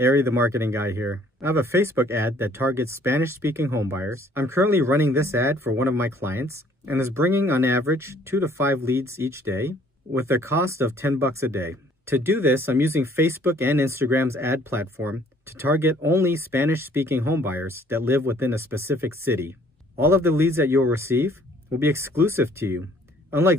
Ari the marketing guy here. I have a Facebook ad that targets Spanish-speaking homebuyers. I'm currently running this ad for one of my clients and is bringing on average two to five leads each day with a cost of 10 bucks a day. To do this, I'm using Facebook and Instagram's ad platform to target only Spanish-speaking homebuyers that live within a specific city. All of the leads that you'll receive will be exclusive to you. Unlike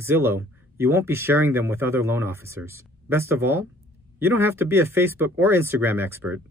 Zillow, you won't be sharing them with other loan officers. Best of all, you don't have to be a Facebook or Instagram expert.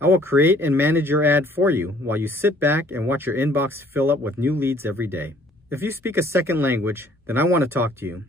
I will create and manage your ad for you while you sit back and watch your inbox fill up with new leads every day. If you speak a second language, then I want to talk to you.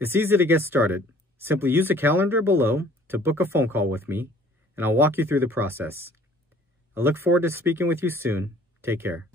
It's easy to get started. Simply use the calendar below to book a phone call with me, and I'll walk you through the process. I look forward to speaking with you soon. Take care.